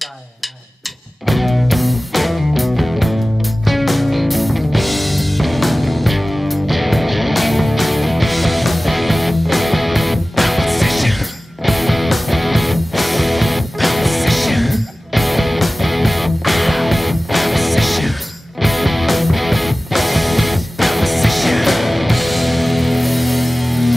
trời ơi.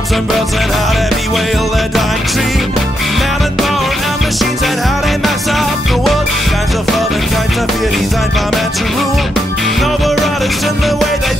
bombs and birds and how they bewail their dying tree. Man and power and machines and how they mess up the world. Kinds of love and kinds of fear designed by man to rule. No in the way they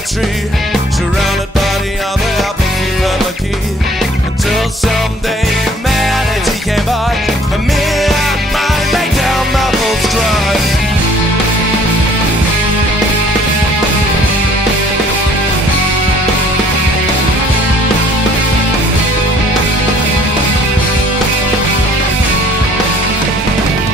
country.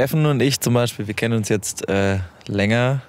Steffen und ich zum Beispiel, wir kennen uns jetzt äh, länger,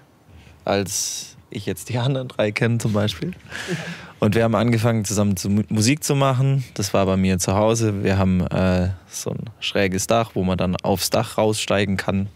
als ich jetzt die anderen drei kenne zum Beispiel. Und wir haben angefangen zusammen zu Musik zu machen. Das war bei mir zu Hause. Wir haben äh, so ein schräges Dach, wo man dann aufs Dach raussteigen kann.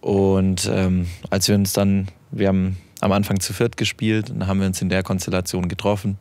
Und ähm, als wir uns dann, wir haben am Anfang zu viert gespielt und dann haben wir uns in der Konstellation getroffen,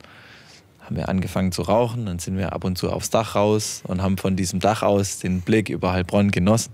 haben wir angefangen zu rauchen, dann sind wir ab und zu aufs Dach raus und haben von diesem Dach aus den Blick über Heilbronn genossen.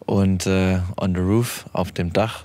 Und äh, on the roof, auf dem Dach,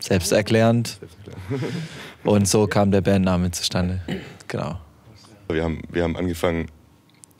selbsterklärend. Und so kam der Bandname zustande. Genau. Wir haben, wir haben angefangen,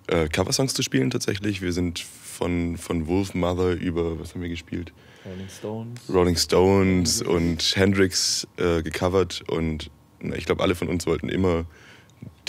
äh, Coversongs zu spielen tatsächlich. Wir sind von, von Wolf Mother über, was haben wir gespielt? Rolling Stones. Rolling Stones und Hendrix äh, gecovert. Und na, ich glaube, alle von uns wollten immer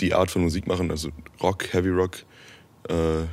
die Art von Musik machen, also Rock, Heavy Rock. Äh,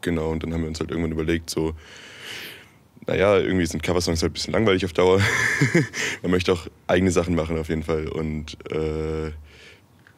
genau, und dann haben wir uns halt irgendwann überlegt, so, naja, irgendwie sind Coversongs halt ein bisschen langweilig auf Dauer. Man möchte auch eigene Sachen machen auf jeden Fall. Und äh,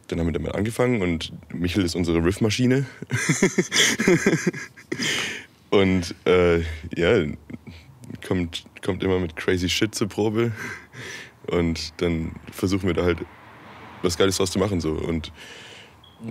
dann haben wir damit angefangen und Michel ist unsere Riffmaschine. und äh, ja, kommt, kommt immer mit crazy Shit zur Probe. Und dann versuchen wir da halt was Geiles draus zu machen. So. Und,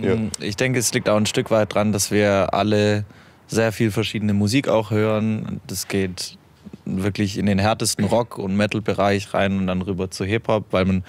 ja. Mm, Ich denke, es liegt auch ein Stück weit dran, dass wir alle sehr viel verschiedene Musik auch hören. Das geht wirklich in den härtesten Rock- und Metal-Bereich rein und dann rüber zu Hip-Hop, weil man,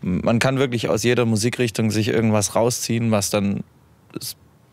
man kann wirklich aus jeder Musikrichtung sich irgendwas rausziehen, was dann,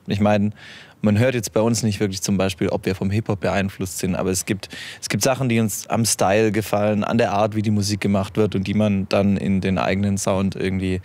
ich meine, man hört jetzt bei uns nicht wirklich zum Beispiel, ob wir vom Hip-Hop beeinflusst sind, aber es gibt, es gibt Sachen, die uns am Style gefallen, an der Art, wie die Musik gemacht wird und die man dann in den eigenen Sound irgendwie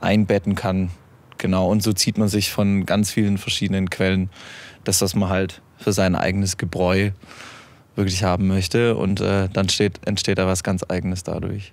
einbetten kann. Genau, und so zieht man sich von ganz vielen verschiedenen Quellen das, was man halt für sein eigenes Gebräu wirklich haben möchte. Und äh, dann steht, entsteht da was ganz Eigenes dadurch.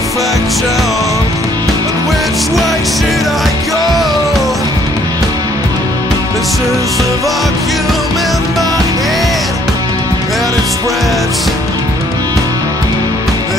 perfection? And which way should I go? This is a vacuum in my head, and it spreads.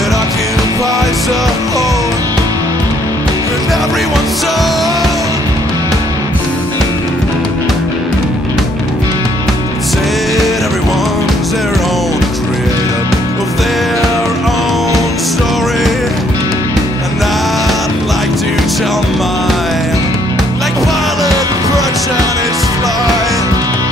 It occupies a hole in everyone's soul.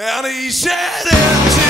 And he said into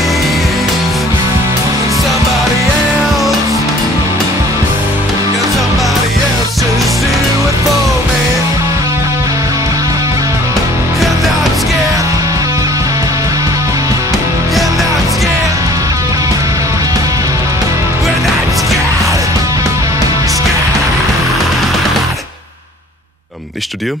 ich studiere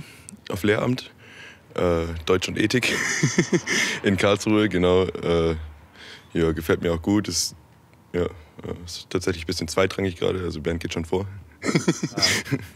auf Lehramt, äh, Deutsch und Ethik in Karlsruhe, genau. Äh, ja, gefällt mir auch gut. Ist, ja, äh, ist tatsächlich ein bisschen zweitrangig gerade, also Band geht schon vor.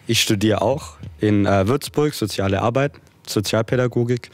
Ich studiere auch in äh, Würzburg Soziale Arbeit, Sozialpädagogik.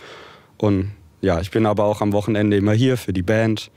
Und ja, ich bin aber auch am Wochenende immer hier für die Band.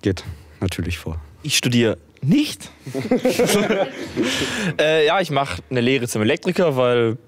Geht natürlich vor. Ich studiere nicht. äh, ja, ich mache eine Lehre zum Elektriker, weil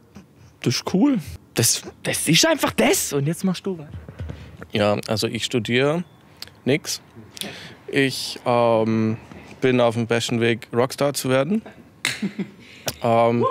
das ist cool. Das, das ist einfach das. Und jetzt machst du was. Ja, also ich studiere nix. Ich ähm, bin auf dem besten Weg, Rockstar zu werden. ähm,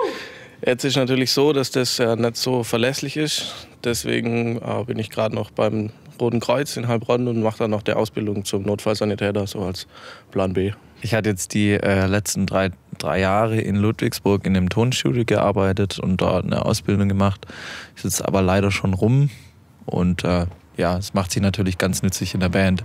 jetzt ist natürlich so, dass das ja nicht so verlässlich ist. Deswegen äh, bin ich gerade noch beim Roten Kreuz in Heilbronn und mache dann noch der Ausbildung zum Notfallsanitäter, so als Plan B. Ich hatte jetzt die äh, letzten drei, drei Jahre in Ludwigsburg in einem Tonstudio gearbeitet und dort eine Ausbildung gemacht. Ich sitze aber leider schon rum und äh, ja, es macht sich natürlich ganz nützlich in der Band,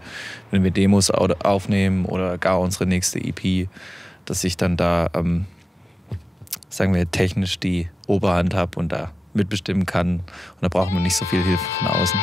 wenn wir Demos au- aufnehmen oder gar unsere nächste EP, dass ich dann da, ähm, sagen wir, technisch die Oberhand habe und da mitbestimmen kann. Und da brauchen wir nicht so viel Hilfe von außen.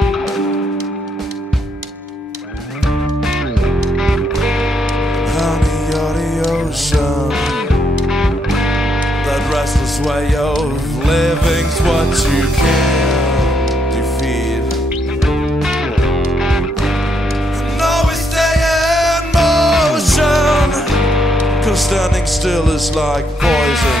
Standing still is like poison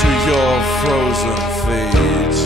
to your frozen feet.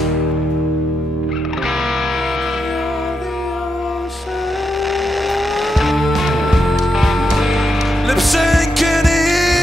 Lip syncing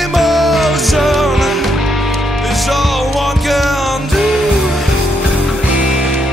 emotion is all one can do.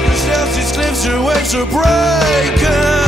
Cause as these cliffs your waves are breaking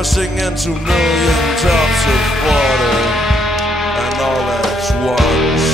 bursting into million drops of water, and all at once.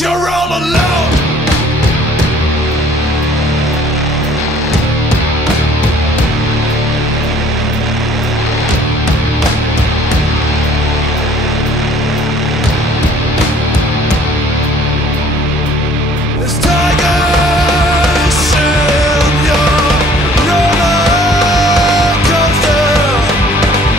You're all alone.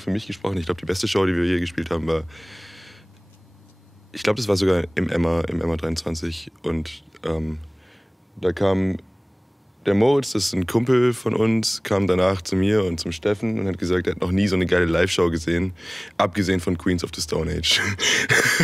Für mich gesprochen, ich glaube, die beste Show, die wir je gespielt haben, war. Ich glaube, das war sogar im Emma, im Emma 23. Und ähm, da kam der Moritz, das ist ein Kumpel von uns, kam danach zu mir und zum Steffen und hat gesagt, er hat noch nie so eine geile Live-Show gesehen, abgesehen von Queens of the Stone Age.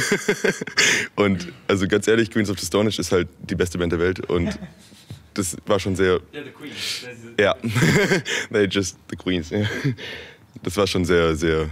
und also ganz ehrlich, Queens of the Stone Age ist halt die beste Band der Welt und das war schon sehr. Ja, they just the Queens. Ja. Das war schon sehr, sehr.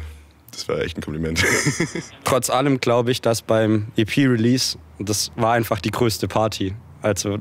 Das war echt ein Kompliment. Trotz allem glaube ich, dass beim EP-Release, das war einfach die größte Party. Also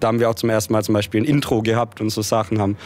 da haben wir auch zum ersten Mal zum Beispiel ein Intro gehabt und so Sachen, haben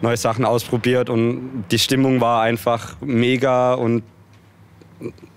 neue Sachen ausprobiert und die Stimmung war einfach mega und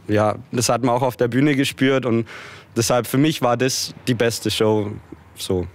ja, das hat man auch auf der Bühne gespürt und deshalb für mich war das die beste Show. So.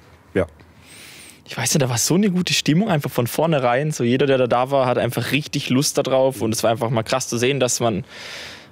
Ich weiß nicht, da war so eine gute Stimmung einfach von vornherein. So jeder, der da war, hat einfach richtig Lust darauf und es war einfach mal krass zu sehen, dass man,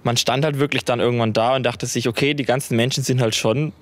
man stand halt wirklich dann irgendwann da und dachte sich, okay, die ganzen Menschen sind halt schon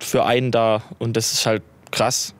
für einen da und das ist halt krass.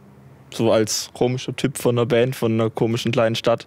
So als komischer Typ von einer Band, von einer komischen kleinen Stadt,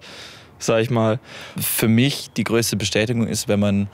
sag ich mal. Für mich die größte Bestätigung ist, wenn man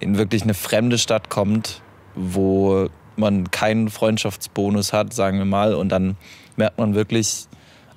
in wirklich eine fremde Stadt kommt, wo man keinen Freundschaftsbonus hat, sagen wir mal, und dann merkt man wirklich,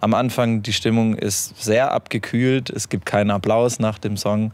am Anfang die Stimmung ist sehr abgekühlt, es gibt keinen Applaus nach dem Song.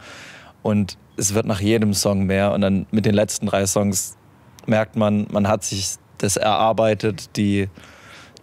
Und es wird nach jedem Song mehr. Und dann mit den letzten drei Songs merkt man, man hat sich das erarbeitet, die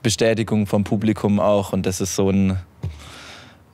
Bestätigung vom Publikum auch. Und das ist so ein,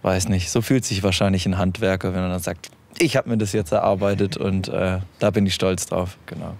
weiß nicht, so fühlt sich wahrscheinlich ein Handwerker, wenn er dann sagt, ich habe mir das jetzt erarbeitet und äh, da bin ich stolz drauf, genau.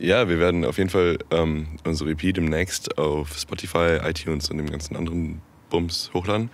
Ja, wir werden auf jeden Fall ähm, unsere EP demnächst auf Spotify, iTunes und dem ganzen anderen Bums hochladen.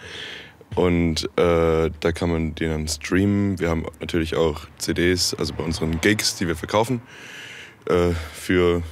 Und äh, da kann man den dann streamen. Wir haben natürlich auch CDs, also bei unseren Gigs, die wir verkaufen. Äh, für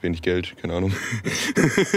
wenig Geld, keine Ahnung.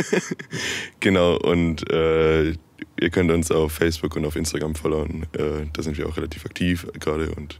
genau, und äh, ihr könnt uns auf Facebook und auf Instagram followen. Äh, da sind wir auch relativ aktiv gerade und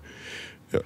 ja.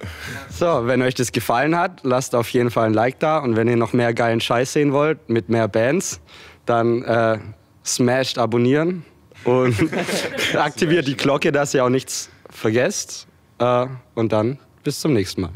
So, wenn euch das gefallen hat, lasst auf jeden Fall ein Like da. Und wenn ihr noch mehr geilen Scheiß sehen wollt mit mehr Bands, dann äh, smasht abonnieren und aktiviert die Glocke, dass ihr auch nichts vergesst. Äh, und dann bis zum nächsten Mal.